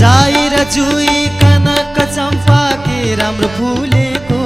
जाई र जुई कनक चम्पा के राम्रो फुलेको।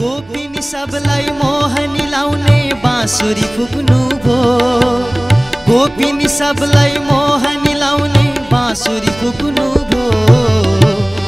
गोपिनी सबलाई मोहनी लाउने बाँसुरी फुक्नु भो गोपिनी सबलाई मोहनी लाउने बाँसुरी फुक्नु भो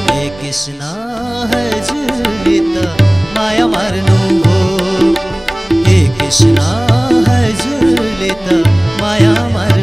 हे कृष्ण हजुरले त माया मार्नु भो हे कृष्ण हजुरले त माया मार्नु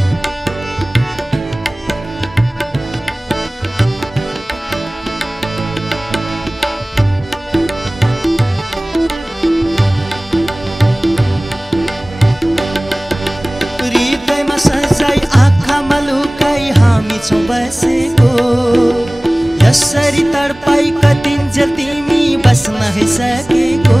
यसरी तडपाई कतिन्जेल तिमी बस्न सकेको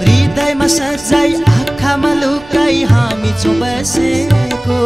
हृदयमा सजाई आँखामा लुकाई हामी छौँ बसेको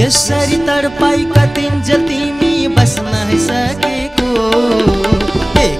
यसरी तडपाई कतिन्जेल तिमी बस्न सकेको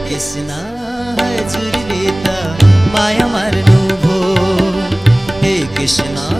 कृष्ण हजुरले त माया मार्नु भो। हे कृष्ण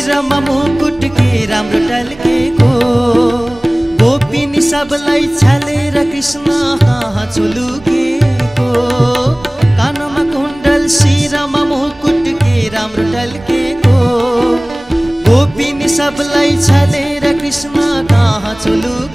शिरमा मुकुट के राम्रो टल्केको। गोपिनी सबलाई छलेर कृष्ण चुलुकेको कानमा कुण्डल शिरमा मुकुट के राम्रो टल्केको। गोपिनी सबलाई छलेर कृष्ण कहाँ चुलुकेको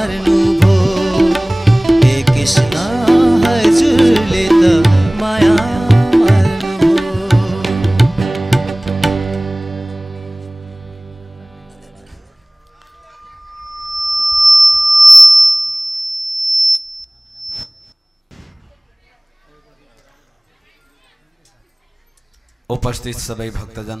उपस्थित सबै भक्तजन।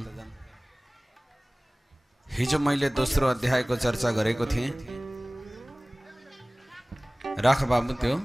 हिजो मैले दोस्रो अध्यायको चर्चा गरेको थिएँ। राख बाबु त्यो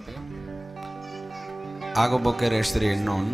आगो बोकेर यसरी हिँड्नुहुन्न।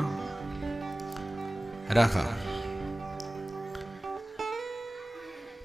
राख।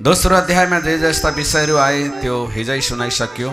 दोस्रो अध्यायमा जे जस्ता विषयहरू आए त्यो हिजै सुनाइसक्यो।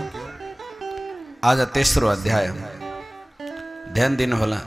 आज तेस्रो अध्याय। ध्यान दिनुहोला।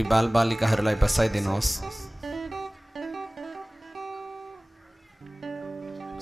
बाल बालिका बसाइदिनुहोस्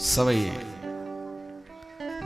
सब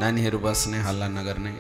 नानी बस्ने हल्ला नगर्ने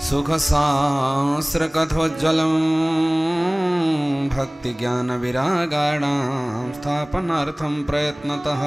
सहोज्वल भक्ति ज्ञान विरागा स्थापनार्थं प्रयत्नतः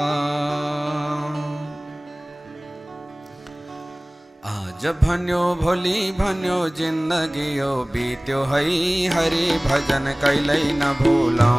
आज भन्यो भोलि भन्यो जिन्दगी यो बित्यो है हरि भजन कहिल्यै नभुलौँ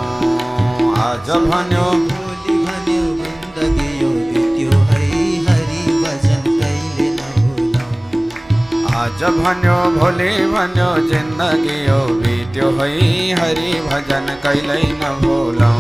आज भन्यो भोलि भन्यो जिन्दगी यो बित्यो है हरि भजन कहिले नभुलौँ आज भन्यो भोलि भन्यो जिन्दगी यो बित्यो है हरि भजन कहिल्यै नभुलौँ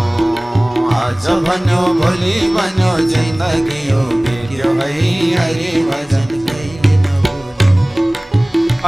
आज भन्यो भोलि भन्यो जिन्दगी यो बित्यो है हरि भजन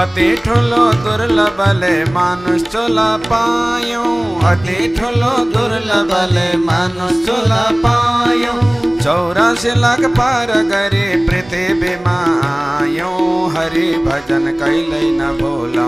अति ઠુલો દુર્લભ मानुष માનુષ ચોલા अति અતિ ઠુલો દુર્લભ લે માનુષ ચોલા પાયું चौरासी लाख पार गरे पृथ्वी मायो हरि भजन कैल न बोलो।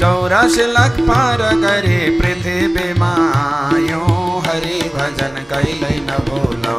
चौरासी लाख पार गरे पृथ्वी मायो हरि भजन कैलै न बोलो।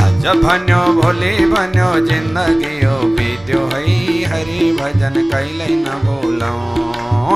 आज भन्यो, भोली भन्यो ज़िंदगी बित्यो है। हरि भजन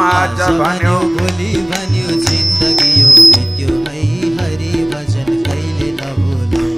आज भन्यो भोलि भन्यो जिन्दगी यो बित्यो है हरि भजन कहिले नभुलौ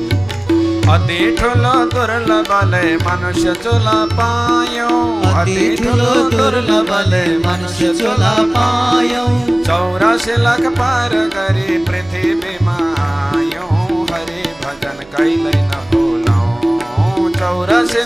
अति ठुलो दुर्लभले मनुष्य चोला पायो। अति ठुलो दुर्लभले मनुष्य चोला पायो। चौरासी लाख पार गरी पृथ्वीमा आयौँ हरि भजन नभुलौँ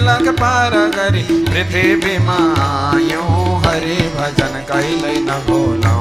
लग पार करी। पृथ्वी मायो, हरि भजन कैल न भूलो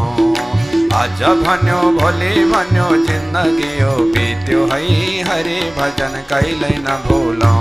आज भन्यो, भोले भन्यो ज़िंदगी जिंदगियो बीत्यो है हरि भजन कैल न भूलो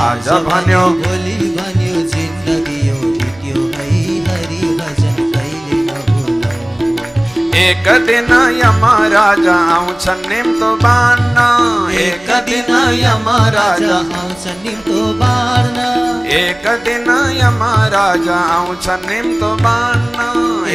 आज भन्यो, भोली भन्यो नभुलौ एक दिन यमा राजा आउँछन् निम्तो बान्न एक दिन यमा राजा आउँछ निम्तो बार्न एक दिन यमा राजा आउँछन् निम्तो बान्न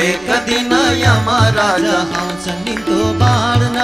एक दिन यमा राजा आउँछ निम्तो बार्न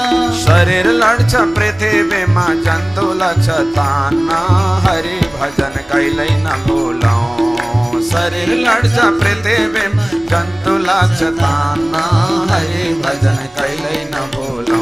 शरीर लड्छ पृथ्वीमा जन्तु लक्ष तान्न हरि भजन कहिल्यै नभुलौँ सरी लड़ जा पृथ्वी कंतुला चताना हरे भजन कैले न भूलो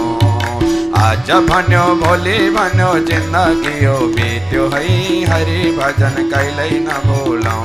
आज भन्यो भोली भन्यो ज़िंदगी बीत्यो है हरि भजन कैले न भूलो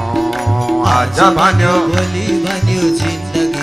आज भन्यो भोली भन्यो ज़िंदगी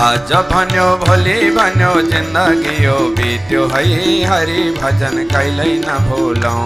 आज भन्यो भोलि भन्यो जिन्दगी हो बित्यो है हरि भजन कहिल्यै नभुलौँ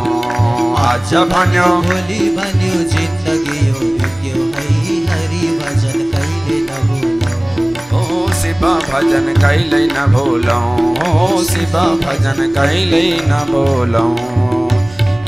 आज भन्यो भोलि भन्यो जिन्दगी यो बित्यो है हरि भजन कहिले नभुलौ ओ शिव भजन कहिल्यै नभुलौँ ओ शिव भजन कहिल्यै नभुलौँ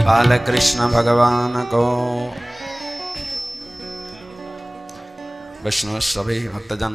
बालकृष्ण भगवानको वैष्णव सभी भक्तजन।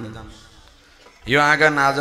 यो आँगन आज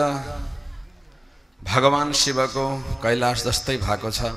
भगवान् शिवको कैलाश जस्तै भएको छ।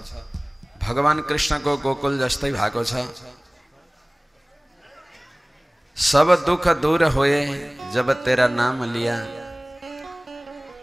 भगवान् कृष्णको गोकुल जस्तै भएको छ। सब दुख दूर होए जब तेरा नाम लिया।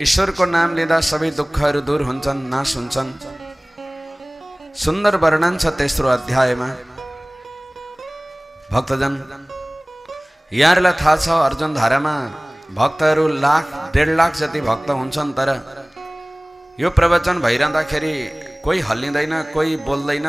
ईश्वरको नाम लिँदा सबै दुःखहरू दूर हुन्छन् नाश हुन्छन्। सुन्दर वर्णन छ तेस्रो अध्यायमा। भक्तजन यहाँहरूलाई थाहा छ अर्जुन धारामा भक्तहरू लाख डेढ लाख जति भक्त हुन्छन् तर यो प्रवचन भइरहँदाखेरि कोही हल्लिँदैन कोही बोल्दैन।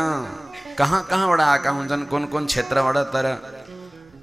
कहाँ कहाँबाट आएका हुन्छन् कुन कुन क्षेत्रबाट? तर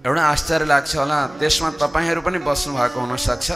एउटा आश्चर्य लाग्छ होला त्यसमा तपाईँहरू पनि बस्नु भएको हुनसक्छ।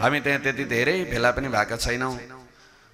हामी त्यहाँ त्यति धेरै भेला पनि भएका छैनौँ।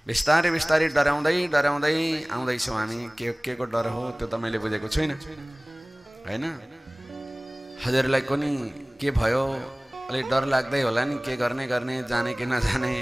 बिस्तारै बिस्तारै डराउँदै डराउँदै आउँदैछौँ हामी। के के को डर हो त्यो त मैले बुझेको छुइनँ। होइन? हजुरलाई कुनै के भयो? अलिक डर लाग्दै होला नि के गर्ने गर्ने जाने कि नजाने।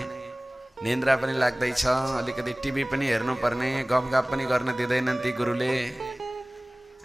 निन्द्रा पनि लाग्दैछ अलिकति टिभी पनि हेर्नुपर्ने गफगाफ पनि गर्न दिँदैनन् ती गुरुले।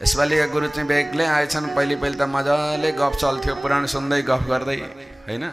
यसपालिका गुरु चाहिँ बेग्लै आएछन् पहिले पहिले त मजाले गफ चल्थ्यो पुराण सुन्दै गफ गर्दै होइन?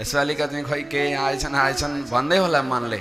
यसपालिका चाहिँ खै के आएछन् आएछन् भन्दै होला मनले।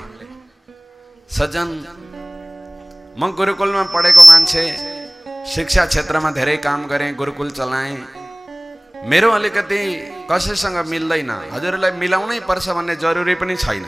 सज्जन म गुरुकुलमा पढेको मान्छे शिक्षा क्षेत्रमा धेरै काम गरेँ गुरुकुल चलाएँ। मेरो अलिकति कसैसँग मिल्दैन। हजुरलाई मिलाउनै पर्छ भन्ने जरुरी पनि छैन।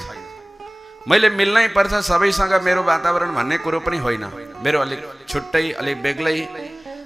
मैले मिल्नै पर्छ सबैसँग मेरो वातावरण भन्ने कुरो पनि होइन। मेरो अलिक छुट्टै अलिक बेग्लै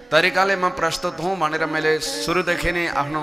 तरिकाले म प्रस्तुत हुँ भनेर मैले सुरुदेखि नै आफ्नो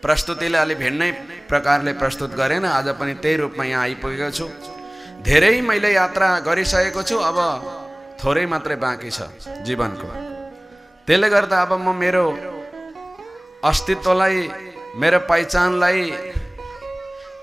प्रस्तुतिलाई अलिक भिन्नै प्रकारले प्रस्तुत गरेन। आज पनि त्यही रूपमा यहाँ आइपुगेको छु। धेरै मैले यात्रा गरिसकेको छु अब थोरै मात्रै बाँकी छ जीवनको। त्यसले गर्दा अब म मेरो अस्तित्वलाई मेरो पहिचानलाई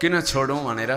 किन छोडौँ भनेर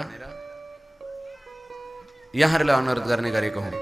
यहाँहरूलाई अनुरोध गर्ने गरेको हुँ।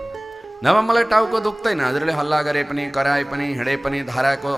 नभए मलाई टाउको दुख्दैन हजुरले हल्ला गरे पनि कराए पनि हिँडे पनि धाराको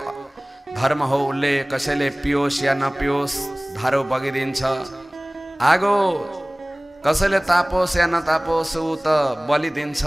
धर्म हो उसले कसैले पियोस् या नपियोस् धारो बगिदिन्छ। आगो कसैले तापोस् या नतापोस् ऊ त बलि दिन्छ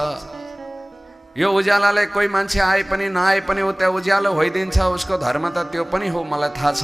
यो उज्यालोले कोही मान्छे आए पनि, नआए पनि ऊ त्यहाँ उज्यालो होइदिन्छ, उसको धर्म त हो थाहा छ।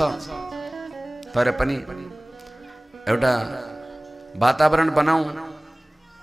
तर एउटा वातावरण बनाऊ।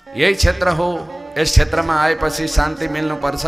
यही क्षेत्र हो, यस क्षेत्रमा आएपछि शान्ति मिल्नुपर्छ,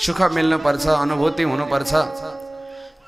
सुख मिल्नुपर्छ, अनुभूति हुनुपर्छ।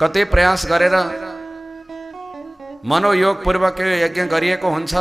कति प्रयास गरेर मनोयोगपूर्वक यज्ञ हुन्छ।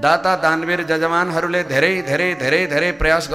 दाता, दानवीर, जजमानहरूले धेरै धेरै धेरै धेरै प्रयास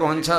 हुन्छ।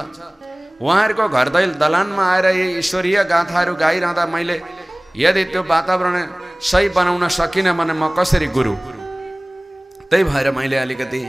उहाँहरूको घर दैल दलानमा आएर यी ईश्वरीय गाथाहरू गाइरहँदा मैले यदि त्यो वातावरण सही बनाउन सकिनँ भने म कसरी गुरु? त्यही भएर मैले अलिकति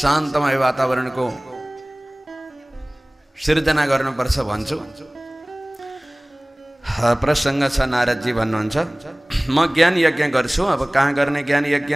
शान्तमय वातावरणको सिर्जना गर्नुपर्छ भन्छु। प्रसङ्ग छ नारदजी भन्नुहुन्छ। म ज्ञान यज्ञ गर्छु अब कहाँ गर्ने ज्ञान यज्ञ?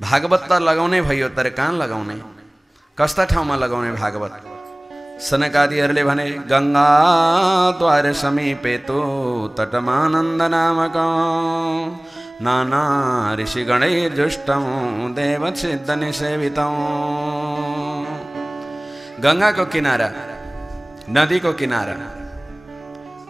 भागवत त लगाउनै भयो तर कहाँ लगाउने? कस्ता ठाउँमा लगाउने भागवत? सनकादिहरूले भने गङ्गाद्वार समीपे तो तटमानन्द नामक नाना ऋषिगणैर्जुष्टौँ देव सिद्ध निसेवितौँ गङ्गाको किनारा, नदीको किनारा,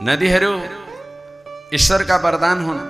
नदीहरू ईश्वरका वरदान हुन्।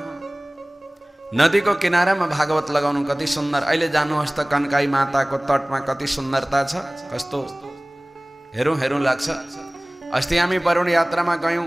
नदीको किनारामा भागवत लगाउनु कति सुन्दर। अहिले जानुहोस् त कन्काई माताको तटमा कति सुन्दरता छ। कस्तो हेरौँ हेरौँ लाग्छ। अस्ति हामी वरुण यात्रामा गयौँ।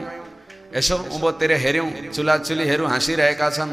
यसो उँभोतिर हेऱ्यौँ चुलाचुलीहरू हाँसिरहेका छन्।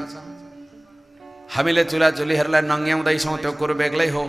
हामीले चुलाचुलीहरूलाई नङ्ग्याउँदैछौँ त्यो कुरो बेग्लै हो।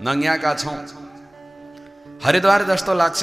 नङ्ग्याएका छौँ। हरिद्वार जस्तो लाग्छ।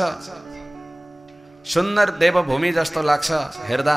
सुन्दर देवभूमि जस्तो लाग्छ। हेर्दा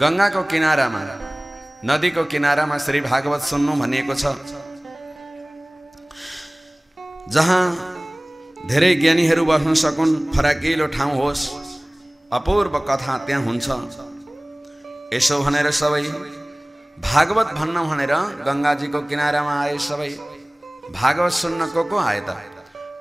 गङ्गाको किनारामा नदीको किनारामा श्री भागवत सुन्नु भनिएको छ। जहाँ धेरै ज्ञानीहरू बस्न सकुन् फराकिलो ठाउँ होस्। अपूर्व कथा त्यहाँ हुन्छ। यसो भनेर सबै भागवत भन्न भनेर गङ्गाजीको किनारामा आए सबै भागवत सुन्न को को आए त?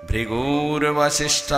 भृगुर वशिष्ठ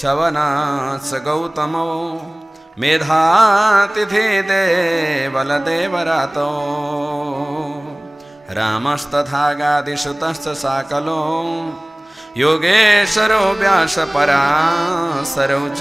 शवनास गौतमो मेधातिथि देवल देवरातो रामस्तथा गादिसुतश्च साकलो। योगेश्वरो व्यास पराशरौ च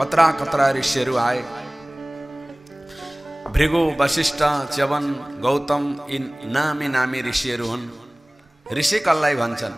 कत्रा कत्रा ऋषिहरू आए। भृगु, वशिष्ठ, च्यवन, गौतम यी नामी नामी ऋषिहरू हुन्। ऋषि कसलाई भन्छन्,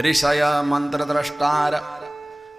ऋषय मन्त्रद्रष्टा र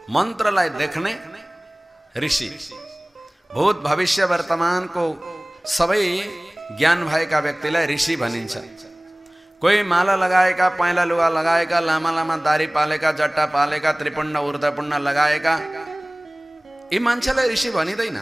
मन्त्रलाई देख्ने ऋषि। भूत भविष्य वर्तमानको सबै ज्ञान भएका व्यक्तिलाई ऋषि भनिन्छ। कोही माला लगाएका पहेँला लुगा लगाएका लामा लामा दारी पालेका जट्टा पालेका त्रिपुण्ड ऊर्धपुण्ड लगाएका यी मान्छेलाई ऋषि भनिँदैन।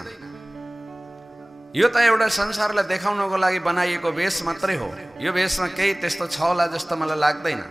यो त एउटा संसारलाई देखाउनको लागि बनाइएको वेश मात्रै हो। यो वेशमा केही त्यस्तो छ होला जस्तो मलाई लाग्दैन।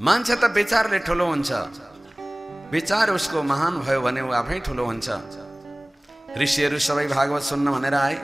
मान्छे त विचारले ठुलो हुन्छ। विचार उसको महान भयो भने ऊ आफै ठुलो हुन्छ। ऋषिहरू सबै भागवत सुन्न भनेर आए।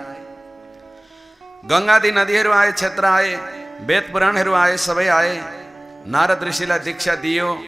गङ्गादी नदीहरू आए क्षेत्र आए। वेद पुराणहरू आए, सबै आए। नारद ऋषिलाई दीक्षा दियो।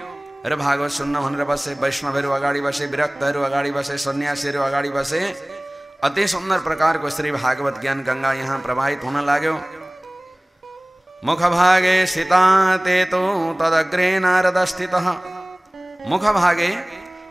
र भागवत सुन्न भनेर बसे, वैष्णवहरू अगाडि बसे, विरक्तहरू अगाडि बसे, सन्यासीहरू अगाडि बसे। अति सुन्दर प्रकारको श्री भागवत ज्ञान गङ्गा यहाँ प्रवाहित हुन लाग्यो। मुखभागे सीता ते तो तदग्रे नारद स्थित।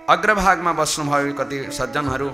अग्रभागमा बस्नुभयो कति सज्जनहरू,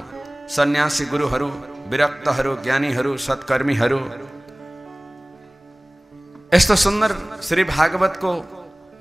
सन्यासी गुरुहरू, विरक्तहरू, ज्ञानीहरू, सत्कर्मीहरू। यस्तो सुन्दर श्री भागवतको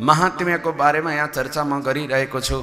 महात्म्यको बारेमा यहाँ चर्चा म गरिरहेको छु।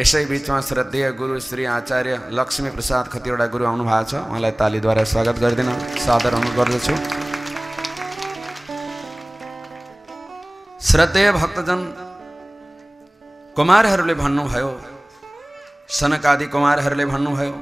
यसै बिचमा श्रद्धेय गुरु श्री आचार्य लक्ष्मी प्रसाद खतिवटा गुरु आउनु भएको छ। उहाँलाई तालीद्वारा स्वागत गरिदिन। सादर अनुरोध गर्दछु। श्रद्धेय भक्तजन कुमारहरूले भन्नुभयो सनकादि कुमारहरूले भन्नुभयो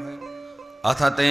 अथ ते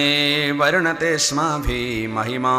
वर्णते स्माभि महिमा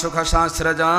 सुखशास्त्रजा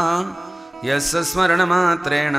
यस स्मरण मात्रेण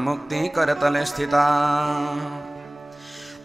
मुक्ति करतले स्थिता।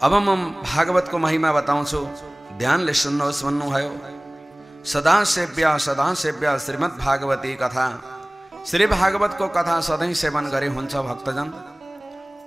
अब म भागवतको महिमा बताउँछु ध्यानले सुन्नुहोस् भन्नुभयो सदा सेव्या सदा सेव्या श्रीमद् भागवती कथा। श्री भागवतको कथा सधैँ सेवन गरे हुन्छ भक्तजन।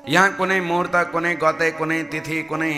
यहाँ कुनै मुहुर्त, कुनै गते, कुनै तिथि, कुनै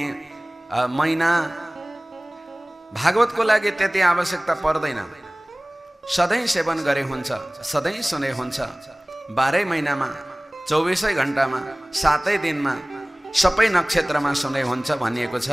महिना। भागवतको लागि त्यति आवश्यकता पर्दैन। सधैँ सेवन गरे हुन्छ सधैँ सुने हुन्छ। बाह्रै महिनामा, चौबिसै घन्टामा, सातै दिनमा सबै नक्षत्रमा सुने हुन्छ भनिएको छ।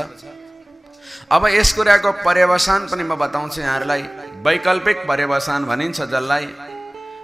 अब यस कुराको पर्यवसान पनि म बताउँछु यहाँहरूलाई। वैकल्पिक पर्यवसान भनिन्छ जसलाई।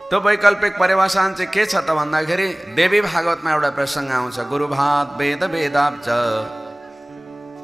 त्यो वैकल्पिक पर्यवसान चाहिँ के छ त भन्दाखेरि देवी भागवतमा एउटा प्रसङ्ग आउँछ, गुरुभात वेद वेदाब्ज।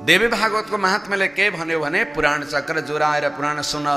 देवी भागवतको महात्माले के भन्यो भने, पुराण चक्र जुराएर पुराण सुन।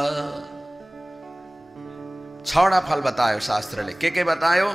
छवटा फल बतायो शास्त्रले के के बतायो?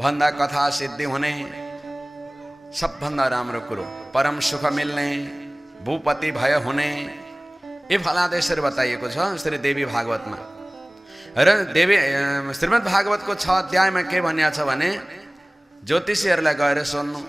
भन्दा कथा सिद्धि हुने सबभन्दा राम्रो कुरो। परम सुख मिलने भूपति भय होने ये फलाद यसरी बताइएको छ श्री देवी भागवतमा र देवी श्रीमद् भागवतको छ अध्यायमा के भनिएको छ भने ज्योतिषीहरूलाई गएर सोध्नु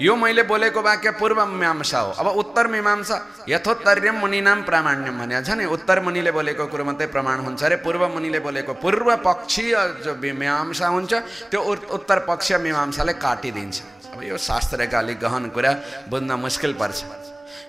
यो मैले बोलेको वाक्य पूर्व मीमांसा हो। अब उत्तर मीमांसा यथोत्तर्यम मुनिनाम प्रामाण्यम भनेको छ नि उत्तर मुनिले बोलेको कुरो मात्रै प्रमाण हुन्छ अरे। पूर्व मुनिले बोलेको पूर्व पक्षीय जो मीमांसा हुन्छ, त्यो उत्- उत्तर पक्षीय मीमांसाले काटिदिन्छ। अब यो शास्त्रका अलिक गहन कुरा बुझ्न मुस्किल पर्छ।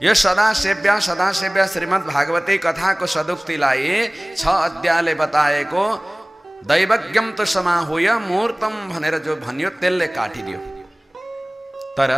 यो सदा सेव्या सदा सेव्या श्रीमद् भागवती कथाको सदुक्तिलाई छ अध्यायले बताएको दैवज्ञम त समाहुय मुहूर्तम भनेर जो भनियो, त्यसले काटिदियो। तर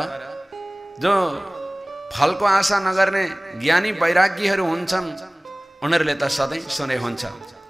जो फलको आशा नगर्ने ज्ञानी वैराग्यहरू हुन्छन् उनीहरूले त सधैँ सुने हुन्छ।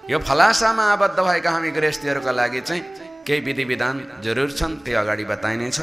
यो फलासामा आबद्ध भएका हामी गृहस्थीहरूका लागि चाहिँ केही विधि विधान जरुर छन् त्यो अगाडि बताइनेछ।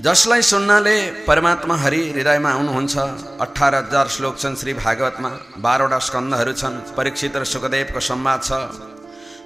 जसलाई सुन्नाले परमात्मा हरि हृदयमा आउनुहुन्छ अठार हजार श्लोक छन् श्री भागवतमा बाह्रवटा स्कन्धहरू छन् परीक्षित र सुखदेवको संवाद छ।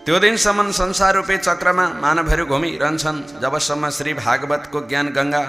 त्यो दिनसम्म संसार रूपी चक्र चक्रमा मानवहरू घुमिरहन्छन् जबसम्म श्री भागवतको ज्ञान गङ्गा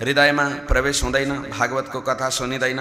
हृदयमा प्रवेश हुँदैन, भागवतको कथा सुनिँदैन।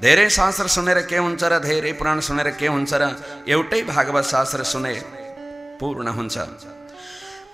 धेरै शास्त्र सुनेर के धेरै पुराण सुनेर के एउटै भागवत शास्त्र सुने पूर्ण हुन्छ।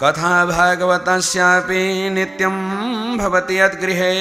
कथा भागवतस्यापि नित्यं भवति यद्गृहे,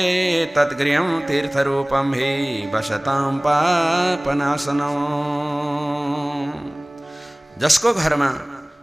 तद्गृहं तीर्थरूपं हि वसतां पापनाशनम्।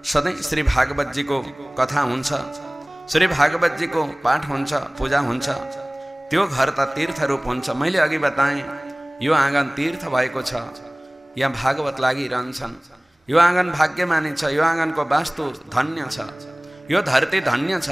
सधैँ श्री भागवतजीको कथा हुन्छ, श्री भागवतजीको पाठ हुन्छ, पूजा हुन्छ। त्यो घर त तीर्थ रूप हुन्छ। मैले अघि बताएँ, यो आँगन तीर्थ छ। यहाँ भागवत लागिरहन्छन् यो आँगन भाग्यमानी छ। यो आँगनको वास्तु धन्य यो धरती धन्य छ।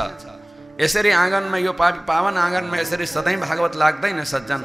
यसरी आँगनमा, यो पा, पावन आँगनमा यसरी सधैँ भागवत लाग्दैन सज्जन।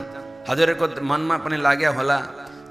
हजर हजुरहरूको मनमा पनि लाग्यो होला।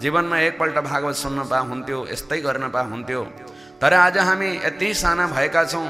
जीवनमा एकपल्ट भागवत सुन्न पा हुन्थ्यो, यस्तै गर्न पा हुन्थ्यो। तर आज हामी यति साना छौँ।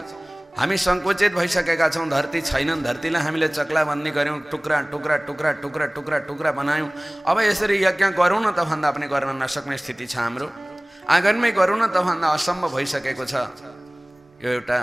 हामी सङ्कुचित भइसकेका छौँ। धरती छैनन् धरतीलाई हामीले चक्लाबन्दी गऱ्यौँ टुक्रा टुक्रा टुक्रा टुक्रा टुक्रा टुक्रा बनायौँ। अब यसरी यज्ञ गरौँ न त भन्दा पनि गर्न नसक्ने स्थिति छ हाम्रो। आँगनमै गरौँ न त भन्दा असम्भव भइसकेको छ। यो एउटा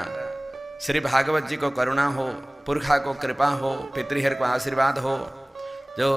श्री भागवतजीको करुणा हो, पुर्खाको कृपा हो, पितृहरूको आशीर्वाद हो। जो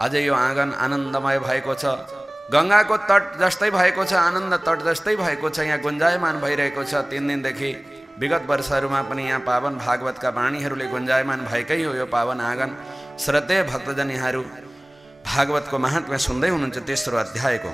आज यो आँगन आनन्दमय भएको छ। गङ्गाको तट जस्तै भएको छ आनन्द तट जस्तै भएको छ यहाँ गुन्जायमान भइरहेको छ। तिन दिनदेखि विगत वर्षहरूमा पनि यहाँ पावन भागवतका वाणीहरूले गुन्जायमान भएकै हो यो पावन आँगन। श्रद्धेय भक्तजन यहाँहरू भागवतको महात्म्य सुन्दै हुनुहुन्छ तेस्रो अध्यायको।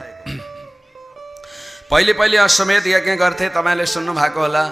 पहिले पहिले अश्वमेध यज्ञ गर्थे तपाईँले सुन्नु भएको होला।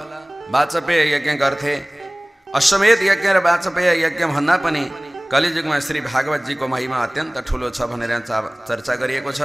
वाचपेय यज्ञ गर्थे। अश्वमेध यज्ञ र वाचपेय यज्ञ भन्दा पनि कलिजुगमा श्री भागवतजीको महिमा अत्यन्त ठुलो छ भनेर चर्चा गरिएको छ।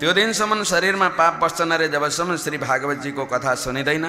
त्यो दिनसम्म शरीरमा पाप बस्छन् अरे जबसम्म श्री भागवत भागवतजीको कथा सुनिँदैन।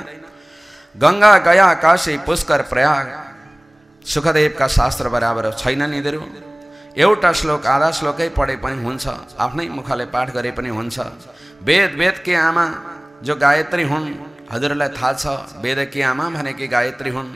गङ्गा गया, काशी, पुष्कर, प्रयाग, सुखदेवका शास्त्र बराबर छैनन् यिनीहरू एउटा श्लोक आधा श्लोकै पढे पनि हुन्छ, आफ्नै मुखले पाठ गरे पनि हुन्छ। वेद वेदकी आमा, जो गायत्री हुन्, हजुरलाई थाहा छ वेदकी आमा भनेकी गायत्री हुन्।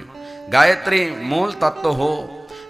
गायत्री मूल तत्त्व हो।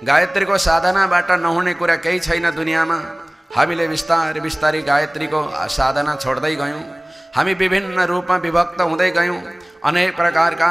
गायत्रीको साधनाबाट नहुने कुरा केही छैन दुनियाँमा। हामीले बिस्तारै बिस्तारै गायत्रीको साधना छोड्दै गयौँ। हामी विभिन्न रूपमा विभक्त हुँदै गयौँ। अनेक प्रकारका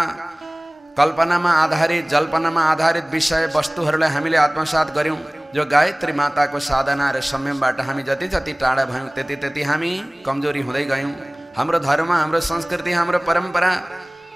कल्पनामा आधारित, जल्पनामा आधारित विषय वस्तुहरूलाई हामीले आत्मसात गऱ्यौँ। जो गायत्री माताको साधना र संयमबाट हामी जति जति टाढा भयौँ, त्यति त्यति हामी कमज़ोरी हुँदै गयौँ। हाम्रो धर्म, हाम्रो संस्कृति, हाम्रो परम्परा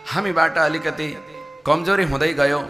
हामीबाट अलिकति कमज़ोरी हुँदै गयो।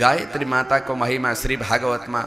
गायत्री माताको महिमा श्री भागवत भागवतमा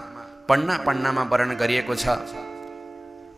पन्ना पन्नामा वर्णन गरिएको छ।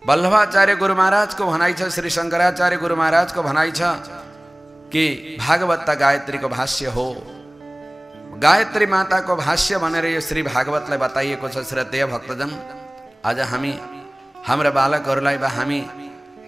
वल्लभाचार्य गुरु महाराजको भनाइ छ, श्री शङ्कराचार्य गुरु महाराजको भनाइ छ कि भागवत त गायत्रीको भाष्य हो। गायत्री माताको भाष्य भनेर यो श्री भागवतलाई बताइएको छ, श्रद्धेय भक्तजन। आज हामी, हाम्रा वा हामी,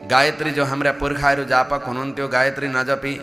गायत्री जो हाम्रा पुर्खाहरू जापक हुनुहुन्थ्यो, गायत्री नजपी,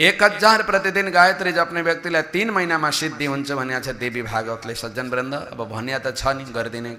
एक हज़ार प्रतिदिन गायत्री जप्ने तिन महिनामा सिद्धि हुन्छ भने छ देवी भागवतले। सज्जन वृन्द, अब भन्या त छ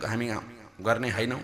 हामी गर्ने होइनौँ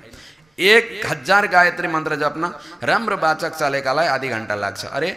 एक हज़ार गायत्री मन्त्र जप्न। राम्रो वाचक चलेकालाई आधी घन्टा लाग्छ। अरे,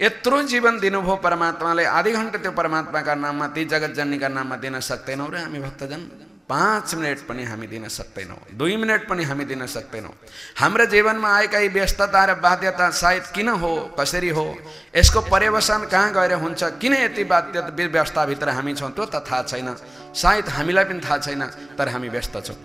यत्रो जीवन दिनुभयो परमात्माले, आधी घन्टा त्यो परमात्माका नाममा ती जगत जन्नीका नाममा दिन सक्दैनौँ र हामी भक्तजन। पाँच मिनट पनि हामी दिन सक्दैनौँ। दुई मिनट पनि हामी दिन सक्दैनौँ। हाम्रो जीवनमा आएका यी व्यस्तता र बाध्यता सायद किन हो, कसरी हो? यसको पर्यवसान कहाँ गएर हुन्छ? किन यति बाध्य व्यवस्थाभित्र हामी छौँ? त थाहा छैन। सायद हामीलाई थाहा तर हामी व्यस्त छौँ।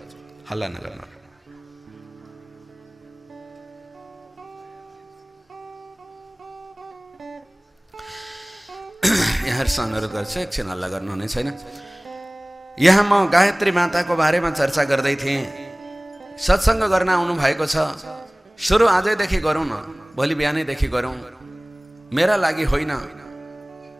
हल्ला नगर्नु। यहाँहरूसँग अनुरोध गर्छु, एकछिन हल्ला गर्नुहुने छैन। यहाँ म गायत्री माताको बारेमा चर्चा गर्दै थिएँ। सत्सङ्ग गर्न आउनु भएको छ। सुरु आजैदेखि गरौँ न, भोलि बिहानैदेखि गरौँ। मेरा लागि होइन।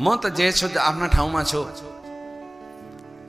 म त जे छु, आफ्ना ठाउँमा छु।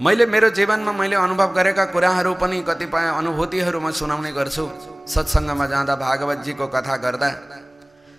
मैले मेरो जीवनमा मैले अनुभव गरेका कुराहरू पनि कतिपय अनुभूतिहरू म सुनाउने गर्छु। सत्सङ्गमा जाँदा भागवतजीको कथा गर्दा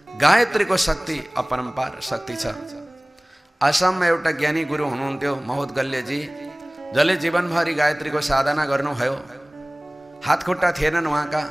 गायत्रीको शक्ति अपरम्पार शक्ति छ। आसाममा एउटा ज्ञानी गुरु हुनुहुन्थ्यो महोद गल्यजी जसले जीवनभरि गायत्रीको साधना गर्नुभयो। हातखुट्टा थिएनन् उहाँका।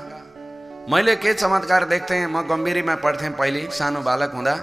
मैले के चमत्कार देख्थेँ म गम्भीरीमा पढ्थेँ पहिले सानो बालक हुँदा।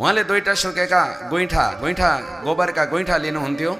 उहाँले दुईवटा सुकेका गुइठा गुइठा गोबरका गुइठा लिनुहुन्थ्यो।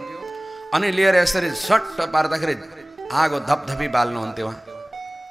अनि लिएर यसरी सट्ट पार्दाखेरि आगो धपधपी बाल्नुहुन्थ्यो। उहाँ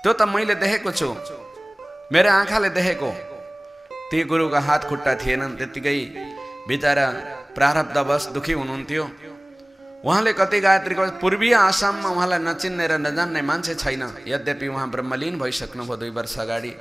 त्यो त मैले देखेको छु। मेरो आँखाले देखेको। ती गुरुका हात खुट्टा थिएनन् त्यत्तिकै बिचरा प्रारब्धवश दुखी हुनुहुन्थ्यो। उहाँले कति गायत्रीको पूर्वीय आसाममा उहाँलाई नचिन्ने र नजान्ने मान्छे छैन। यद्यपि उहाँ ब्रह्मलीन भइसक्नुभयो दुई वर्ष अगाडि।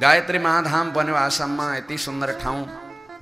गायत्री महाधाम बन्यो आसाममा, यति सुन्दर ठाउँ,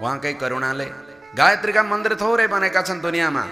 उहाँकै करुणाले। गायत्रीका मंदिर थोरै बनेका छन् दुनियाँमा।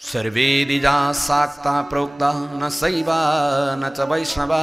सर्वे दिजा साक्ता प्रोक्ता, न शैवा, न च वैष्णवा।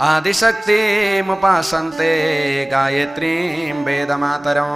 आदिशक्तिमुपासन्ते गायत्रीं वेदमातरम्।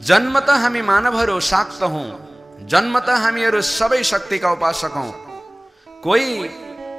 जन्म त हामी मानवहरू शाक्त हौँ। हामीहरू सबै शक्तिका उपासक हौँ। कोही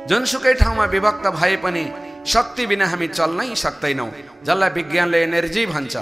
जुनसुकै ठाउँमा विभक्त भए पनि शक्ति बिना हामी चल्नै सक्दैनौँ। जसलाई विज्ञानले एनर्जी भन्छ।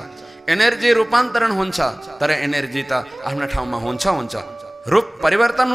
एनर्जी हुन्छ, तर एनर्जी त आफ्नो ठाउँमा रूप परिवर्तन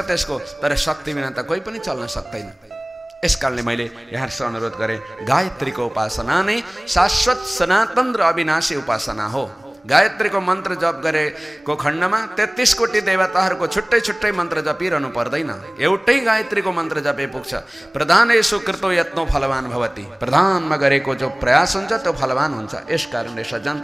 त्यसको, तर शक्ति बिना त कोही पनि चल्न सक्दैन। यस कारणले मैले यहाँसँग अनुरोध गरेँ गायत्रीको उपासना नै शाश्वत सनातन अविनाशी उपासना हो। गायत्रीको मन्त्र जप गरेको खण्डमा तेत्तिस कोटी देवताहरूको छुट्टै छुट्टै मन्त्र जपिरहनु पर्दैन। एउटै गायत्रीको मन्त्र जपे पुग्छ, प्रधान यसो कृतो यत्नो फलवान भवती। प्रधानमा गरेको जो प्रयास हुन्छ, त्यो फलवान हुन्छ। यस कारणले सज्जन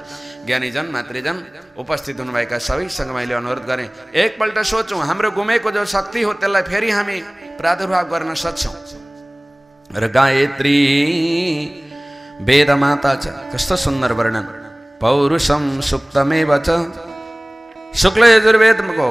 ज्ञानीजन मातृजन उपस्थित हुनुभएका सबैसँग मैले अनुरोध गरेँ एकपल्ट सोचौँ, हाम्रो गुमेको जो शक्ति हो, त्यसलाई फेरि हामी प्रादुर्भाव गर्न सक्छौँ। र गायत्री वेदमाता च कस्तो सुंदर वर्णन पौरुषम सुक्तमेव च। शुक्ल यजुर्वेदको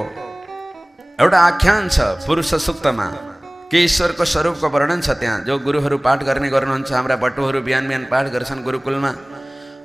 एउटा आख्यान छ, पुरुष सुक्तमा के ईश्वरको स्वरूपको वर्णन छ त्यहाँ। जो गुरुहरू पाठ गर्ने गर्नुहुन्छ, हाम्रा बटुहरू बिहान बिहान पाठ गर्छन् गुरुकुलमा।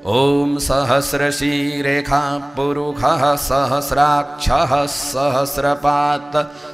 ओम सहस्रशीरेखा पुरुखः सहस्राक्षः सहस्रपात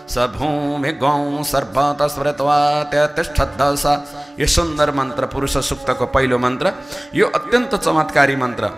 स भूमि गौँ सर्वत स्मृत्वा त्यतिष्ठद्दश यो सुन्दर मन्त्र पुरुष सुक्तको पहिलो मन्त्र यो अत्यन्त चमत्कारी मन्त्र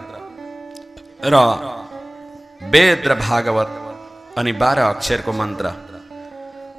र वेद र भागवत अनि बाह्र अक्षरको मन्त्र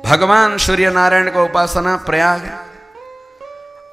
भगवान् सूर्यनारायणको उपासना, प्रयाग।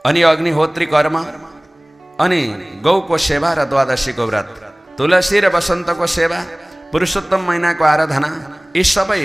अनि अग्निहोत्री कर्म। अनि गौको सेवा र द्वादशीको व्रत तुलसी र वसन्तको सेवा, पुरुषोत्तम महिनाको आराधना, यी सबै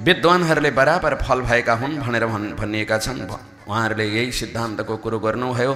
विद्वानहरूले बराबर फल भएका हुन् भनेर भन्, भनिएका छन्। उहाँहरूले यही सिद्धान्तको कुरो गर्नुभयो।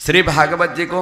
श्री भागवतजीको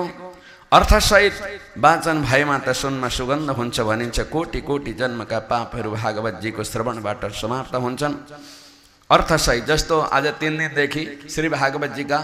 अर्थसहित वाचन भएमा त सुनमा सुगन्ध हुन्छ भनिन्छ, कोटि कोटि जन्मका पापहरू भागवतजीको श्रवणबाट समाप्त हुन्छन्। अर्थसहित जस्तो आज तिन दिनदेखि श्री भागवतजीका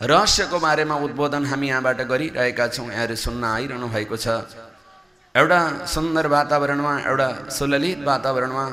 रहस्यको बारेमा उद्बोधन हामी यहाँबाट गरिरहेका छौँ। यहाँहरू सुन्न आइरहनु भएको छ। एउटा सुन्दर वातावरणमा, एउटा सुललित वातावरणमा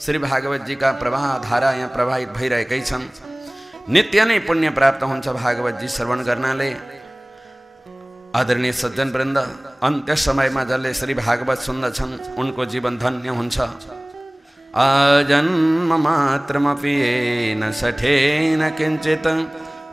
श्री भागवतजीका प्रवाह धारा यहाँ प्रभावित भइरहेकै छन्। नित्य नै पुण्य प्राप्त हुन्छ भागवतजी श्रवण गर्नाले। आदरणीय सज्जन वृन्द अन्त्य समयमा जसले श्री भागवत सुन्दछन्, उनको जीवन धन्य हुन्छ। आजन्म मात्रमपि येन सठेन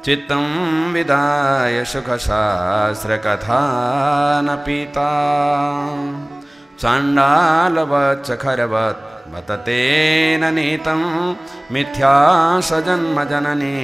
चित्तं विदाय सुखशास्त्रकथा न खरवत् बततेन नीतं मिथ्या सजन्म जननी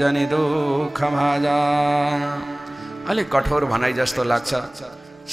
जनि दुःखभाजा अलिक कठोर भनाइ जस्तो लाग्छ।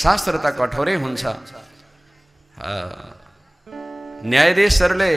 शास्त्र त कठोरै हुन्छ। न्यायाधीशहरूले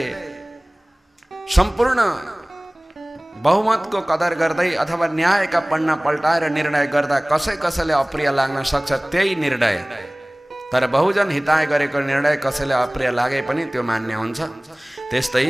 सम्पूर्ण बहुमतको कदर गर्दै अथवा न्यायका पन्ना पल्टाएर निर्णय गर्दा कसै कसैले अप्रिय लाग्न सक्छ त्यही निर्णय। तर बहुजन हिताय निर्णय कसैले अप्रिय लागे पनि त्यो मान्य हुन्छ। त्यस्तै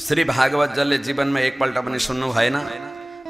श्री भागवत जसले जीवनमा एकपल्ट पनि सुन्नु भएन।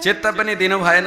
चित्त दिनु भएन।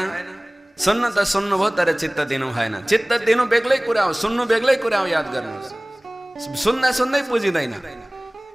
सुन्न त सुन्नुभयो तर चित्त दिनु भएन। चित्त दिनु बेग्लै कुरा हो, सुन्नु बेग्लै कुरा हो, याद गर्नुहोस्। सुन्दा सुन्दै बुझिँदैन।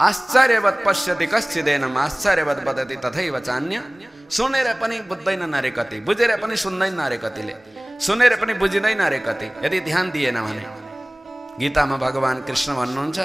आश्चर्यवत पश्यति कश्चिदेनम आश्चर्यवत बदति तथैव चान्य। सुनेर पनि बुझ्दैनन् अरे कति बुझेर पनि सुन्दैन अरे कतिले सुनेर पनि बुझिँदैन अरे कति यदि ध्यान दिएन भने। गीतामा भगवान् कृष्ण भन्नुहुन्छ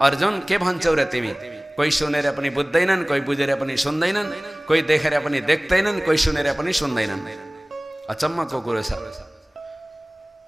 अर्जुन के भन्छौ र तिमी? कोही सुनेर पनि बुझ्दैनन् कोही बुझेर पनि सुन्दैनन् कोही देखेर पनि देख्दैनन् कोही सुनेर पनि सुन्दैनन्। अचम्मको कुरो छ।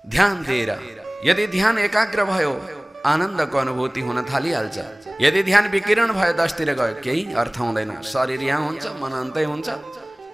ध्यान दिएर यदि ध्यान एकाग्र भयो आनन्दको अनुभूति हुन थालिहाल्छ। यदि ध्यान विकिरण भयो दसतिर गयो, केही अर्थ हुँदैन। शरीर यहाँ हुन्छ, मन अन्तै हुन्छ।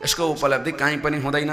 यसको उपलब्धि कहीँ पनि हुँदैन।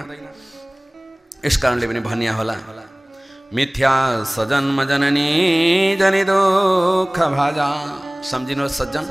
यस भनिया होला, मिथ्या सजन्म जननी जनि दुःख भाजा। सम्झिनुहोस् सज्जन,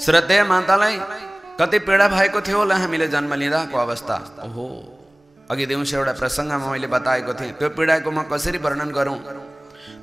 श्रद्धेय मातालाई कति पीडा भएको थियो होला जन्म लिँदाको अवस्था। ओहो, अघि दिउँसो एउटा प्रसङ्गमा मैले बताएको थिएँ, त्यो पीडाको म कसरी वर्णन गरौँ?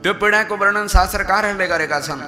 त्यो पीडाको वर्णन शास्त्रकारहरूले गरेका छन्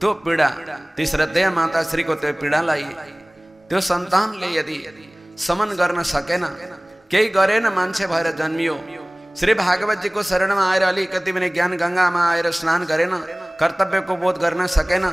त्यो पीडा ती श्रद्धेय माता श्रीको त्यो पीडालाई त्यो सन्तानले यदि, समन गर्न सकेन केही गरेन मान्छे भएर जन्मियो। श्री भागवतजीको शरणमा आएर अलिकति पनि ज्ञान गङ्गामा आएर स्नान गरेन कर्तव्यको बोध गर्न सकेन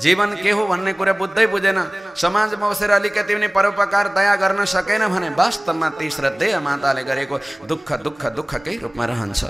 जीवन के हो भन्ने कुरा बुझ्दै बुझेन समाजमा बसेर अलिकति पनि परोपकार, दया गर्न सकेन भने वास्तवमा ती श्रद्धेय माताले गरेको दुःख दुःख दुःखकै रूपमा रहन्छ।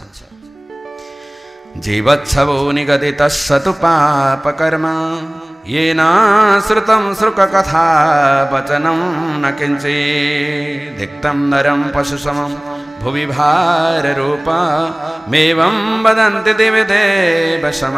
जीवत्सवो निगदितः स तु पापकर्म। येनाश्रुतं सृककथावचनं न किञ्चिदिक्तं नरं पशुसमं भुवि भाररूपमेवं वदन्ति दिवि देवसमाजमुख्या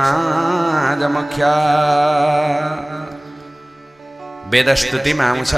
वेदस्तुतिमांस।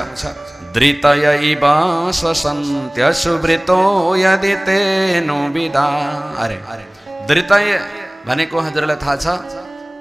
धृतय इव सन्त्यसुवृतो यदि ते नो विदा। अरे धृतय भनेको हजुरलाई थाहा छ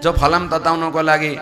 जो फलाम तताउनको लागि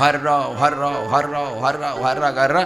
हर्र हर्र हर्र हर्र हर्र गरेर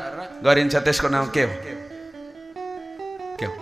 गरिन्छ त्यसको नाम के हो? के हो?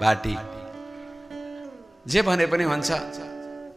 भाटी जे भने पनि हुन्छ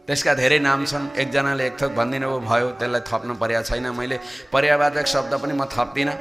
त्यसका धेरै नाम छन्। एकजनाले एक थोक भनिदिनु भयो त्यसलाई थप्नु परेको छैन। मैले पर्यावाचक शब्द पनि म थप्दिनँ।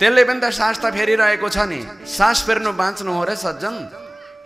त्यसले पनि त सास त फेरिरहेको छ नि। सास फेर्नु बाँच्नु हो र सज्जन।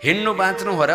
हिँड्नु बाँच्नु हो र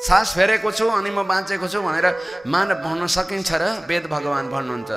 सास फेरेको छु अनि म बाँचेको छु भनेर मानव भन्न सकिन्छ र वेद भगवान् भन्नुहुन्छ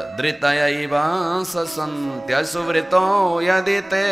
यदि ते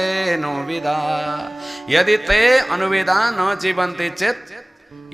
यदि ते अनुविदा न जीवन्ति चेत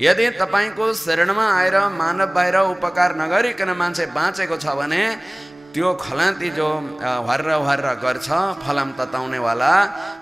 यदि तपाईँको शरणमा आएर मानव बाहिर उपकार नगरिकन मान्छे बाँचेको छ भने त्यो खलान्ती जो हर्र हर्र गर्छ फलाम तताउनेवाला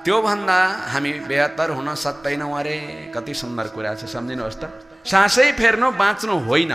त्योभन्दा हामी बेहत्तर हुन सक्दैनौँ अरे। कति सुन्दर कुरा छ सम्झिनुहोस् त। सासै फेर्नु बाँच्नु होइन।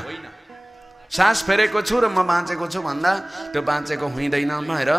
सास फेरेको छु र म बाँचेको छु भन्दा त्यो बाँचेको हुँदैन भनेर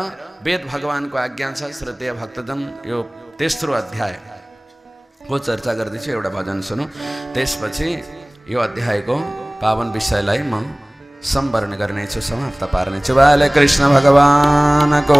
वेद भगवान्को आज्ञा छ श्रद्धेय भक्तजन यो तेस्रो अध्यायको चर्चा गर्दैछु एउटा भजन सुनु। त्यसपछि यो अध्यायको पावन विषयलाई म सम्वरण गर्नेछु समाप्त पार्नेछु। बालकृष्ण भगवानको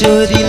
chori.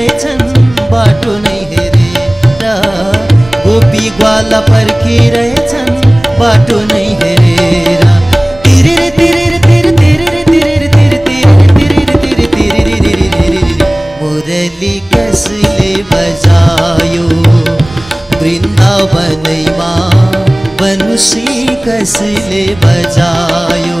किसने बजायो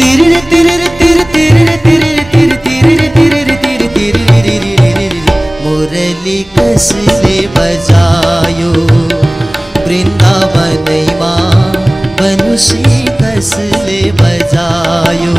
तिरर तिरर तिर तिरर तिरर तिर तिरर तिरर तिर तिर मुरली कसने बजायो वृंदावन माँ मनुष्य कसने बजायो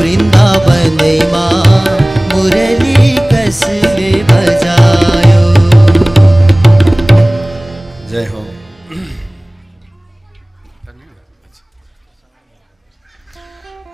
वृंदावन माँ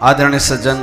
आदरणीय सज्जन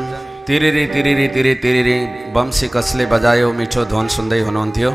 तिरिरी तिरिरी तिरी तिरिरी बम्सी कसले बजायो मिठो ध्वन सुन्दै हुनुहुन्थ्यो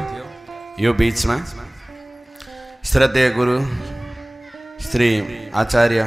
यो बिचमा। श्रद्धेय गुरु श्री आचार्य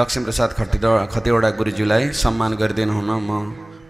लक्ष्मीप्रसाद खटिदो खतिवडा गुरुज्यूलाई सम्मान गरिदिनु हुन म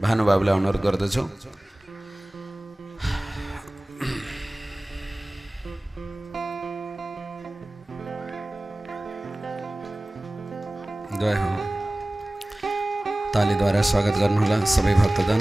भानुबाबुलाई अनुरोध गर्दछु। जय हो। तालीद्वारा स्वागत गर्नुहोला सबै भक्तजन।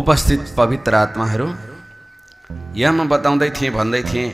उपस्थित पवित्र आत्माहरू यहाँ म बताउँदै थिएँ भन्दै थिएँ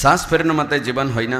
सास फेर्नु मात्रै जीवन होइन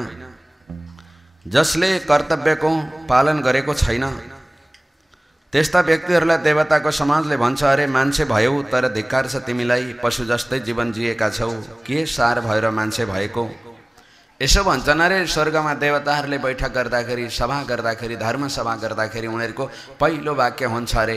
जसले कर्तव्यको पालन गरेको छैन। त्यस्ता व्यक्तिहरूलाई देवताको समाजले भन्छ अरे मान्छे भयौ तर धिक्कार छ तिमीलाई पशु जस्तै जीवन जिएका छौ। के सार भएर मान्छे भएको? यसो भन्छन् अरे स्वर्गमा देवताहरूले बैठक गर्दाखेरि सभा गर्दाखेरि धर्म सभा गर्दाखेरि उनीहरूको पहिलो वाक्य हुन्छ अरे।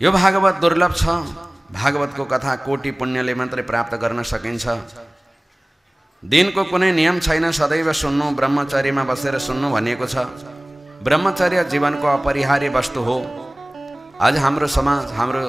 यो भागवत दुर्लभ छ। भागवतको कथा कोटि पुण्यले मात्रै प्राप्त गर्न सकिन्छ। दिनको कुनै नियम छैन सदैव सुन्नु ब्रह्मचर्यमा बसेर सुन्नु भनिएको छ। ब्रह्मचर्य जीवनको अपरिहार्य वस्तु हो। आज हाम्रो समाज, हाम्रो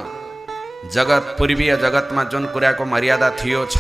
जगत, पूर्वीय जगतमा जुन कुराको मर्यादा थियो, छ।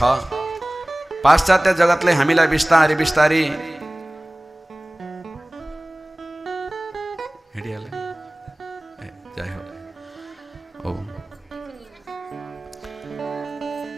पाश्चात्य जगतले हामीलाई बिस्तारी बिस्तारी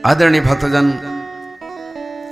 आदरणीय भक्तजन,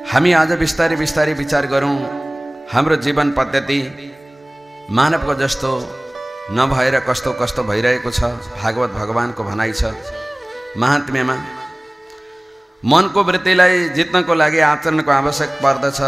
हामी आज बिस्तारै बिस्तारै विचार गरौँ। हाम्रो जीवन पद्धति मानवको जस्तो नभएर कस्तो कस्तो भइरहेको छ भागवत भगवानको भनाइ छ। महात्म्यमा मनको वृत्तिलाई जित्नको लागि आचरणको आवश्यक पर्दछ।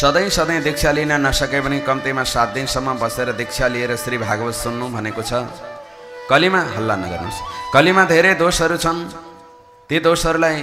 सधैँ सधैँ दीक्षा लिन नसके पनि कम्तीमा सात दिनसम्म बसेर दीक्षा लिएर श्री भागवत सुन्नु भनेको छ। कलीमा हल्ला नगर्नुहोस्। कलीमा धेरै दोषहरू छन्। ती दोषहरूलाई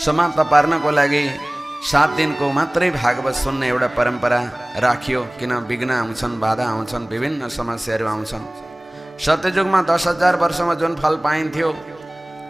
समाप्त पार्नको लागि सात दिनको मात्रै भागवत सुन्ने एउटा परम्परा राखियो किन विघ्न आउँछन्, बाधा विभिन्न समस्याहरू आउँछन्। सत्ययुगमा दस हज़ार वर्षमा जुन फल पाइन्थ्यो,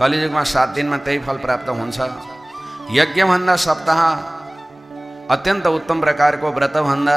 कलियुगमा सात दिनमा त्यही फल प्राप्त हुन्छ। यज्ञभन्दा सप्ताह अत्यन्त उत्तम प्रकार को प्रकारको व्रतभन्दा,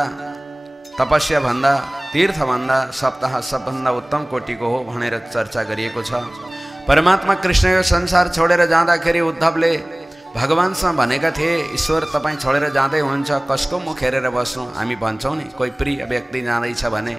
तपस्याभन्दा, तीर्थभन्दा सप्ताह सबभन्दा उत्तम कोटिको हो भनेर चर्चा गरिएको छ। परमात्मा कृष्ण यो संसार छोडेर जाँदाखेरि उद्धवले भगवान्सँग भनेका थिए ईश्वर तपाईँ छोडेर जाँदै हुनुहुन्छ कसको मुख हेरेर बस्नु? हामी भन्छौँ नि कोही प्रिय व्यक्ति जाँदैछ भने।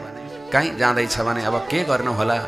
कहीँ जाँदैछ भने अब के गर्नु होला?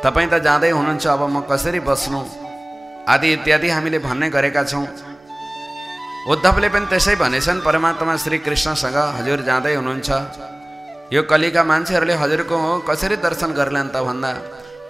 तपाईँ त जाँदै हुनुहुन्छ अब म कसरी बस्नु? आदि इत्यादि हामीले भन्ने गरेका छौँ। उद्धवले पनि त्यसै भनेछन् परमात्मा श्री कृष्णसँग हजुर जाँदै हुनुहुन्छ। यो कलिका मान्छेहरूले हजुरको कसरी दर्शन गर्लान् त भन्दा?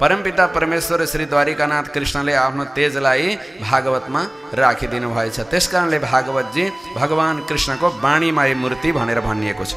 परमपिता परमेश्वर श्री द्वारिकानाथ कृष्णले आफ्नो तेजलाई भागवतमा राखिदिनु भएछ। त्यस कारणले भागवतजी भगवान् कृष्णको वाणीमय मूर्ति भनेर भनिएको छ।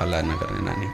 हल्ला नगर्ने नानी।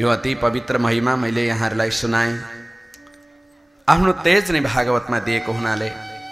यो अति पवित्र महिमा मैले यहाँहरूलाई सुनाएँ। आफ्नो तेज नै भागवतमा दिएको हुनाले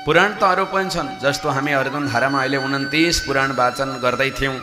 पुराण त अरू पनि छन्, जस्तो हामी अर्जुन धारामा अहिले उन्तिस पुराण वाचन गर्दै थियौँ।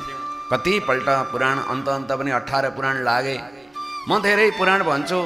कतिपल्ट पुराण अन्त अन्त पनि अठार पुराण लागे। म धेरै पुराण भन्छु।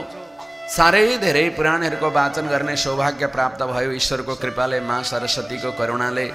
साह्रै धेरै पुराणहरूको वाचन गर्ने सौभाग्य प्राप्त भयो ईश्वरको कृपाले मा सरस्वतीको करुणाले।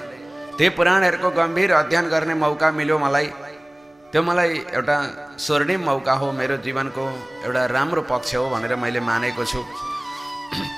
त्यो पुराणहरूको गम्भीर अध्ययन गर्ने मौका मिल्यो मलाई। त्यो मलाई एउटा स्वर्णिम मौका हो मेरो जीवनको एउटा राम्रो पक्ष हो भनेर मैले मानेको छु।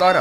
तर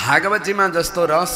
भागवतजीमा जस्तो रस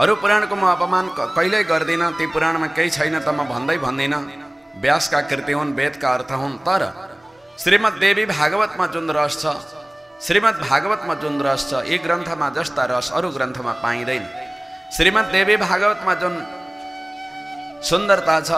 अरू पुराणको म अपमान कहिल्यै गर्दिनँ। ती पुराणमा केही छैन त म भन्दै भन्दिनँ। व्यासका कृति हुन् वेदका अर्थ हुन्। तर श्रीमद् देवी भागवतमा जुन रस छ। श्रीमद् भागवतमा जुन रस छ। यी ग्रन्थमा जस्ता रस अरू ग्रन्थमा पाइँदैन। श्रीमद् देवी भागवतमा जुन सुन्दरता छ।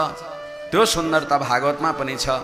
त्यो सुन्दरता भागवतमा पनि छ।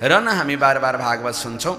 र न हामी बार बार भागवत सुन्छौँ।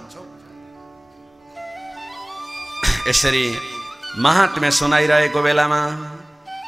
यसरी महात्म्य सुनाइरहेको बेलामा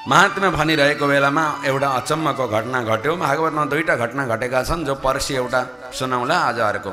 महात्म्य भनिरहेको बेलामा एउटा अचम्मको घटना घट्यो। भागवतमा दुईवटा घटना घटेका छन् जो पर्सि एउटा सुनाउला आज अर्को।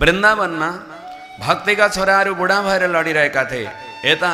वृन्दावनमा भक्तिका छोराहरू बुढा भएर लडिरहेका थिए। यता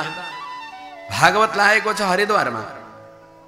भागवत लागेको छ हरिद्वारमा।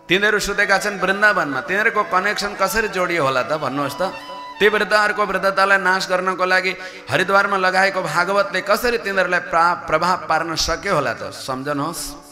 तिनीहरू सुतेका छन् वृन्दावनमा। तिनीहरूको कनेक्सन कसरी जोडियो होला त भन्नुहोस् त। ती वृद्धहरूको वृद्धतालाई नाश गर्नको लागि हरिद्वारमा लगाएको भागवतले कसरी तिनीहरूलाई प्रा प्रभाव पार्न सक्यो होला त सम्झनुहोस्।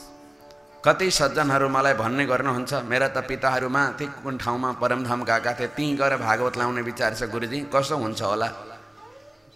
कति सज्जनहरू मलाई भन्ने गर्नुहुन्छ मेरा त पिताहरू माथि कुन ठाउँमा परमधाम गएका थिए त्यहीँ गएर भागवत लाउने विचार छ गुरुजी कसो हुन्छ होला?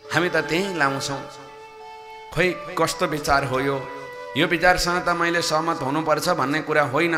हामी त त्यहीँ लाउँछौँ। खोइ कस्तो विचार हो यो? यो विचारसँग त मैले सहमत हुनुपर्छ भन्ने कुरा होइन।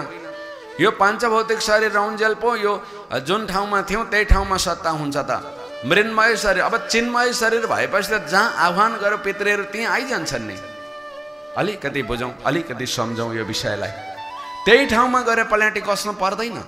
यो पाञ्चभौतिक शरीर रौन्जेल पो यो। जुन ठाउँमा थियौँ त्यही ठाउँमा सत्ता हुन्छ त। मृन्मय शरीर अब चिन्मय शरीर भएपछि त जहाँ आह्वान गर पितृहरू त्यहीँ आइजान्छन् नि। अलिकति बुझौँ अलिकति सम्झौँ यो विषयलाई। त्यही ठाउँमा गएर पल्याटी कस्नु पर्दैन।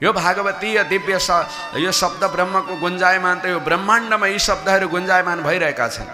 यो भागवतीय दिव्य स यो शब्द ब्रह्मको गुन्जायमान त यो ब्रह्माण्डमा यी शब्दहरू गुन्जायमान भइरहेका छन्।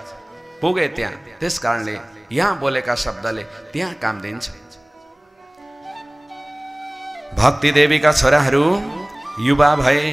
पुगे त्यहाँ त्यस कारणले यहाँ बोलेका शब्दले त्यहाँ काम दिन्छ। भक्ति देवीका छोराहरू युवा भए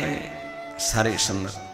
साह्रै सुन्दर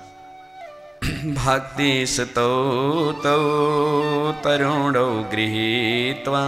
भक्ति सुतौ तौ तरुणौ गृहीत्वा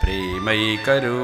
प्रेमैकरूपा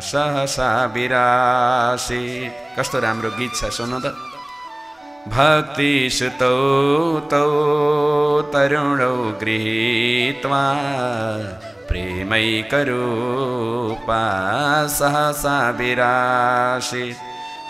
सहसा विरासी। कस्तो राम्रो गीत छ सुन त। भक्ति सुतौ तौ तरुणौ गृहीत्वा प्रेमैकरूपा सहसा विरासी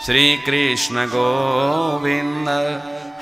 श्रीकृष्ण गोविन्द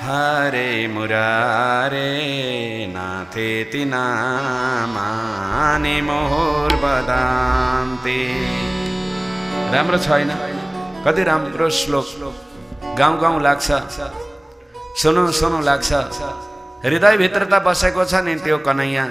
हरे मुरारे नाथेति नामानि मोहोर्वदान्ति राम्रो छैन कति राम्रो श्लोक। गाउँ गाउँ लाग्छ। सुनु सुनु लाग्छ। हृदयभित्र त बसेको छ नि त्यो कनैया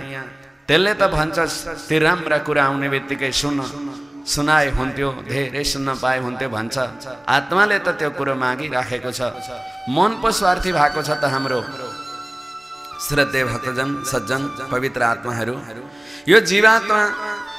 त्यसले त भन्छ ती राम्रा कुरा आउने बित्तिकै सुन। सुनाए हुन्थ्यो धेरै सुन्न पाए हुन्थ्यो भन्छ। आत्माले त त्यो कुरो मागिराखेको छ। मन पो स्वार्थी भएको छ त हाम्रो। श्रद्धे भक्तजन सज्जन पवित्र आत्माहरू। यो जीवात्मा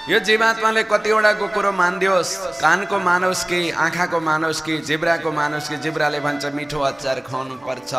यो जीवात्माले कतिवटाको कुरो मानिदियोस्? कानको मानोस् कि आँखाको मानोस् कि जिब्राको मानोस् कि जिब्राले भन्छ मिठो अचार खुवाउनु पर्छ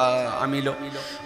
अमिलो।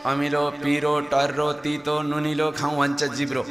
अमिलो पिरो टर्रो तितो नुनिलो खाउँ भन्छ जिब्रो।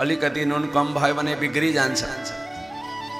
अलिकति नुन कम भयो भने बिग्री जान्छ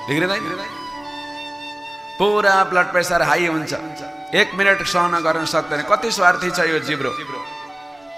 बिग्रिँदैन। पुरा ब्लड प्रेसर हाई हुन्छ। एक मिनट सहन गर्न सक्दैन। कति स्वार्थी छ यो जिब्रो।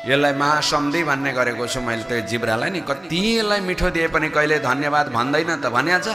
यसलाई महासन्धि भन्ने गरेको छु मैले त्यो जिब्रालाई नि। कति यसलाई मिठो दिए पनि कहिले धन्यवाद भन्दैन त। भनिया छ।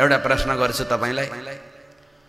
एउटा प्रश्न गर्छु तपाईँलाई।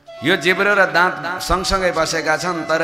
यो जिब्रो र दाँत सँगसँगै बसेका छन् तर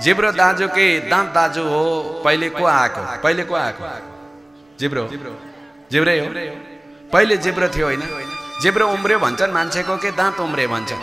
जिब्रो दाजु कि दाँत दाजु हो? पहिले को आएको? पहिले को आएको? जिब्रो। जिब्रै हो? पहिले जिब्रो थियो होइन। जिब्रो उम्रियो भन्छन् मान्छेको के? दाँत उम्रे भन्छन्।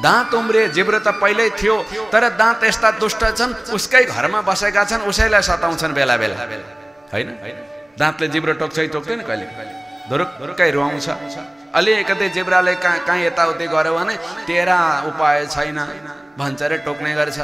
दाँत उम्रे जिब्रो त पहिल्यै थियो तर दाँत यस्ता दुष्ट छन् उसकै घरमा बसेका छन् उसैलाई सताउँछन् बेला बेला। होइन? दाँतले जिब्रो टोक्छै टोक्दैन कहिले? धुरुक्कै रुवाउँछ। अलिकति जिब्राले कहाँ कहीँ यताउति गऱ्यो भने तेरा उपाय छैन भन्छ रे टोक्ने गर्छ।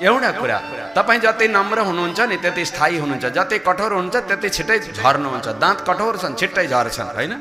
एउटा कुरा तपाईँ जति नम्र हुनुहुन्छ नि त्यति स्थायी हुनुहुन्छ। जति कठोर हुनुहुन्छ त्यति छिट्टै झर्नुहुन्छ। दाँत कठोर छन् छिट्टै झर्छन् होइन?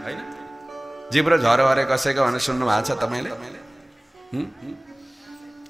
जिब्रो झरो अरे कसैको भनेर सुन्नु भएको छ तपाईँले?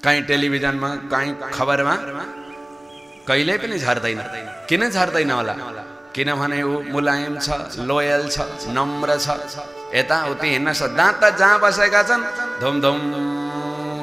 कहीँ टेलिभिजनमा कहीँ खबरमा? कहिल्यै पनि झर्दैन। किन झर्दैन होला? किनभने ऊ मुलायम छ लोयल छ नम्र छ। यताउति हिँड्न दाँत त जहाँ बसेका छन् धुमधुम।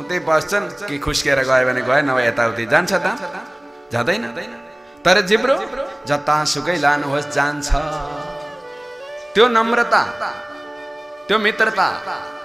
त्यही बस्छन् कि खुस्किएर गयो भने गयो नभए यताउति जान्छ दाँत जाँदैन। तर जिब्रो जतासुकै लानुहोस् जान्छ। त्यो नम्रता त्यो मित्रता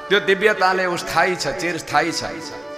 त्यो दिव्यताले स्थायी छ चिरस्थायी छ।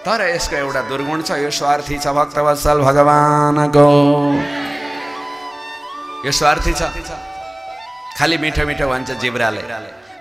तर यसको एउटा दुर्गुण छ यो स्वार्थी छ भक्तवत्सल भगवानको। यो स्वार्थी छ। खालि मिठो मिठो भन्छ जिब्राले।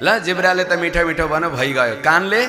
ल जिब्राले त मिठो मिठो भन भइगयो। कानले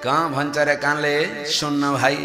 कहाँ भन्छ रे कानले? सुन्न भाइ।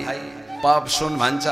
पप सुन भन्छ।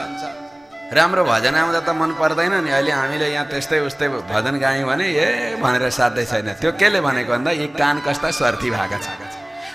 राम्रो भजन आउँदा त मन पर्दैन नि। अहिले हामीले यहाँ त्यस्तै उस्तै भजन गायौँ भने ए भनेर साध्यै छैन। त्यो केले भनेको भन्दा यी कान कस्ता स्वार्थी भएका छ।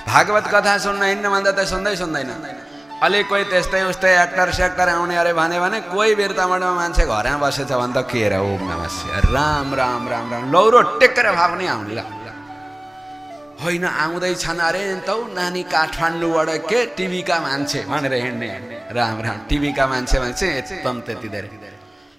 भागवत कथा सुन्न हिँड्न भन्दा त सुन्दै सुन्दैन। अलि कोही त्यस्तै उस्तै एक्टर सेक्टर आउने अरे भने भने कोही बिर्तामणमा मान्छे घरमा बसेछ भने त के र ओम नमः शिवाय। राम राम राम राम। लौरो टेकेर भए पनि आउने ल होइन आउँदैछन् अरे त हौ नानी काठमाडौँबाट के टिभीका मान्छे भनेर हिँड्ने। राम राम टिभीका मान्छे मान्छे एकदम त्यति धेरै।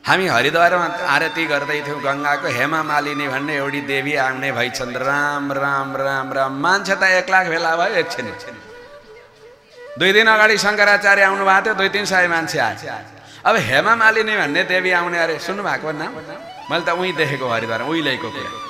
हामी हरिद्वारमा आरती गर्दै थियौँ गङ्गाको हेमा मालिनी भन्ने एउटी देवी आउने भइछन्। राम राम राम राम मान्छे त एक लाख भेला भयो एकछिन। दुई दिन अगाडि शङ्कराचार्य आउनु भएको थियो दुई तिन सय मान्छे आयो अब हेमा मालिनी भन्ने देवी आउने अरे सुन्नु भएको नाम? मैले त उहीँ देखेको हरिद्वार उहिलेको कुरा।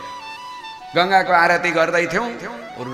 गङ्गाको आरती गर्दै थियौँ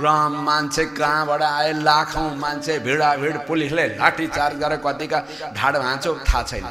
राम मान्छे कहाँबाट आए? लाखौँ मान्छे भिडाभिड पुलिसले लाठी चार्ज गरेर कतिका ढाड भाँचो थाहा छैन।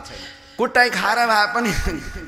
कुट्टाइ खाएर भए पनि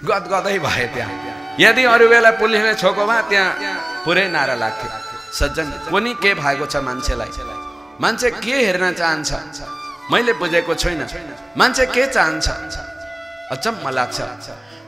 गदगदै भए त्यहाँ। यदि अरू बेला पुलिसले छोको भए त्यहाँ पुरै नारा लाग्थ्यो। सज्जन कुनै के भएको छ मान्छेलाई? मान्छे के हेर्न चाहन्छ? मैले बुझेको छुइनँ मान्छे के चाहन्छ? अचम्म लाग्छ।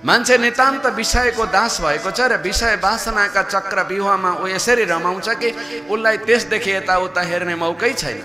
मान्छे नितान्त विषयको दास भएको छ र विषय वासनाका चक्र व्यूहमा ऊ यसरी रमाउँछ कि उसलाई त्यसदेखि यताउता हेर्ने मौकै छैन।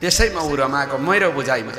त्यसैमा ऊ रमाएको मेरो बुझाइमा।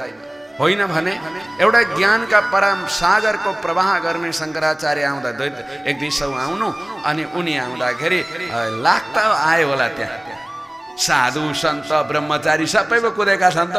होइन भने एउटा ज्ञानका परम सागरको प्रवाह गर्ने शङ्कराचार्य आउँदा दुई एक दुई सौ आउनु अनि उनी आउँदाखेरि त आयो होला त्यहाँ। साधु सन्त ब्रह्मचारी सबै पो कुदेका छन् त।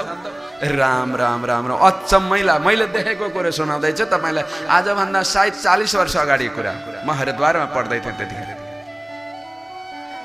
राम राम राम राम। अचम्मै ला मैले देखेको कुरो सुनाउँदैछु तपाईँलाई। आजभन्दा सायद चालिस वर्ष अगाडि कुरा। म हरिद्वारमा पढ्दै थिएँ त्यतिखेर।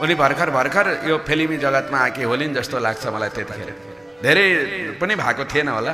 उनी भर्खर भर्खर यो फिल्मी जगतमा आएकी होलिन् जस्तो लाग्छ मलाई त्यतिखेर। धेरै पनि भएको थिएन होला।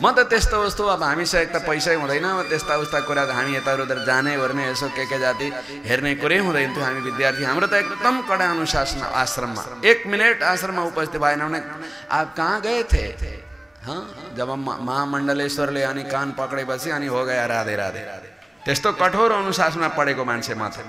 म त त्यस्तो वस्तु अब हामीसँग त पैसै हुँदैन। त्यस्ता उस्ता कुरा त हामी यता उता जाने ओर्ने यसो के के जाति हेर्ने कुरै हुँदैन थियो। हामी विद्यार्थी हाम्रो त एकदम कडा अनुशासन आश्रममा। एक मिनट आश्रममा उपस्थित भएन भने आप कहाँ गए थे? हाँ जब म- महामण्डलेश्वरले अनि कान पक्रेपछि अनि हो गया राधे राधे। त्यस्तो कठोर अनुशासनमा पढेको मान्छे मात्र।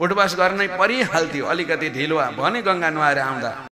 उठबस गर्नै परिहाल्थ्यो अलिकति ढिलो भने गङ्गा नुहाएर आउँदा।